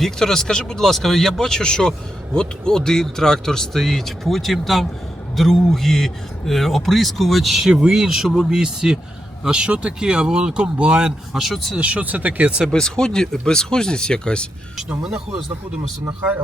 Вікторе, скажи, будь ласка, я бачу, що от один трактор стоїть, потім там другий, е, оприскувач в іншому місці. А що таке? А вон комбайн. А що це, що це таке? Це безходні, безхозність якась? Ми знаходимося на, Хар...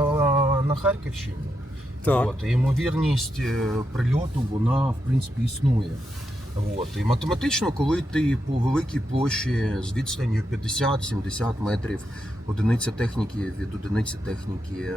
на Харківщині. Так. От, ймовірність е, прильоту вона в принципі існує. От. І математично, коли ти по великій площі з відстанню 50-70 метрів одиниця техніки від одиниці техніки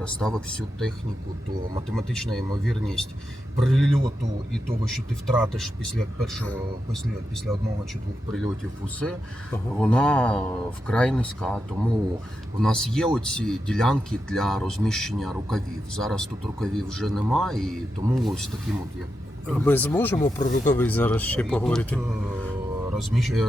розставив всю техніку, то математична ймовірність прильоту і того, що ти втратиш після першого, після, після одного чи двох прильотів усе, вона вкрай низька. Тому в нас є оці ділянки для розміщення рукавів. Зараз тут рукавів вже нема, і тому ось таким от є. Ми зможемо про рукави зараз ще поговорити? Тут е, розміщ-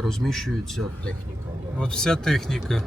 розміщується техніка. да. От вся техніка.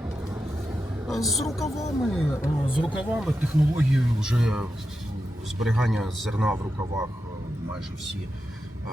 З рукавами, е, з рукавами технології вже зберігання зерна в рукавах е, майже всі е,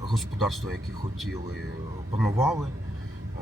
господарства, які хотіли, панували. Е,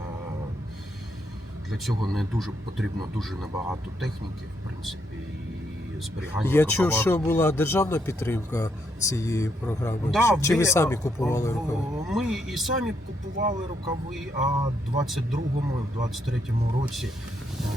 Для цього не дуже потрібно дуже небагато техніки, в принципі, і зберігання. Я чув, що була державна підтримка цієї програми. Да, Чи ви ви- самі купували рукави? Ми і самі купували рукави, а в 22-му, в 23-му році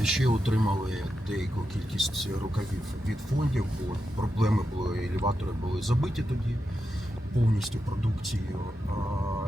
е, ще отримали деяку кількість рукавів від фондів, бо проблеми були, елеватори були забиті тоді повністю продукцією,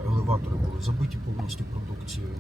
елеватори були забиті повністю продукцією.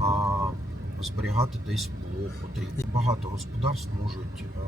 А зберігати десь було потрібно. Багато господарств можуть е,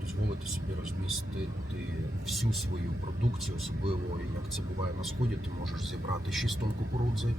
дозволити собі розмістити всю свою продукцію, особливо як це буває на сході. Ти можеш зібрати 6 тонн кукурудзи,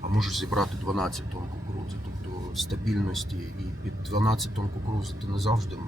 а можеш зібрати 12 тонн кукурудзи. Тобто стабільності і під 12 тонн кукурудзи ти не завжди е,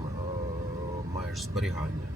маєш зберігання.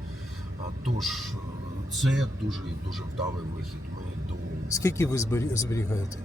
Тож е, це дуже дуже вдалий вихід. Ми до Скільки ви зберігаєте?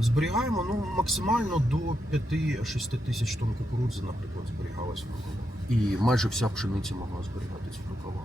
Зберігаємо ну, максимально до 5-6 тисяч тонн кукурудзи, наприклад, зберігалась в рукавах. І майже вся пшениця могла зберігатись в рукавах.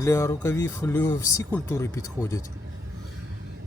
Для рукавів всі культури підходять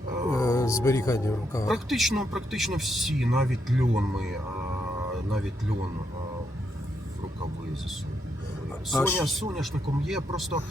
е, зберігання в рукавах. Практично, практично всі, навіть льон ми, навіть льон в рукави засунули. Соня соняшником є просто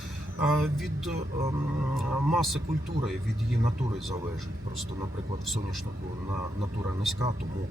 від ем, маси культури, від її натури залежить. Просто, наприклад, в соняшнику на натура низька, тому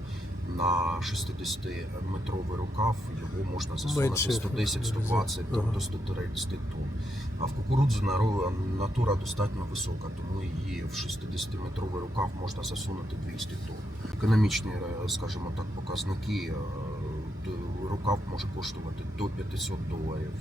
на 60-метровий рукав його можна засунути Менше, 110-120, ага. тобто 130 тонн. А в кукурудзу наро- натура достатньо висока, тому її в 60-метровий рукав можна засунути 200 тонн. Економічні, е, скажімо так, показники. е, Рукав може коштувати до 500 доларів.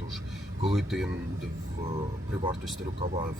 Тож, коли ти при вартості рукава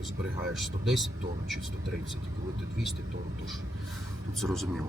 в- зберігаєш 110 тонн чи 130, і коли ти 200 тонн, тож тут зрозуміло.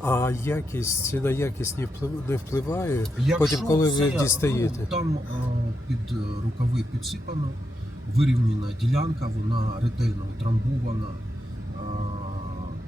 А якість на якість не вплив- не впливає. Якщо Потім, коли ви дістаєте. ну, там е, під е, рукави підсипано, вирівняна ділянка, вона ретельно утрамбована, е,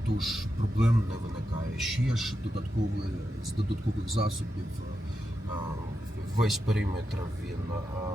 тож проблем не виникає. Ще ж додаткові, з додаткових засобів е, весь периметр він е,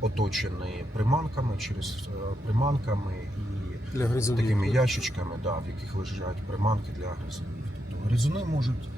оточений приманками через е, приманками і Для такими ящичками, да, в яких лежать приманки для гризунів. Тобто гризуни можуть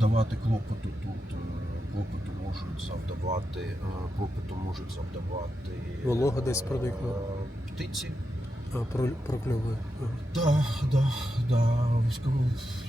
давати клопоту тут, е, клопоту можуть завдавати, клопоту можуть завдавати Волога десь проникла. птиці. А, про, прокльовує. Ага. Да, да, да.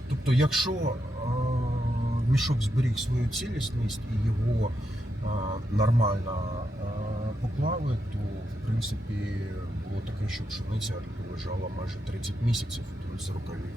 Тобто, якщо мішок зберіг свою цілісність і його нормально поклали, то в принципі було таке, що пшениця лежала майже 30 місяців з рукавів.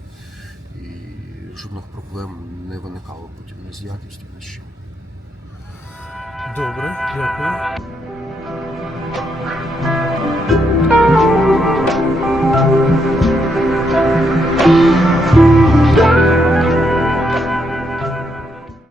І жодних проблем не виникало потім ні з якістю, ні з чим. Добре, дякую.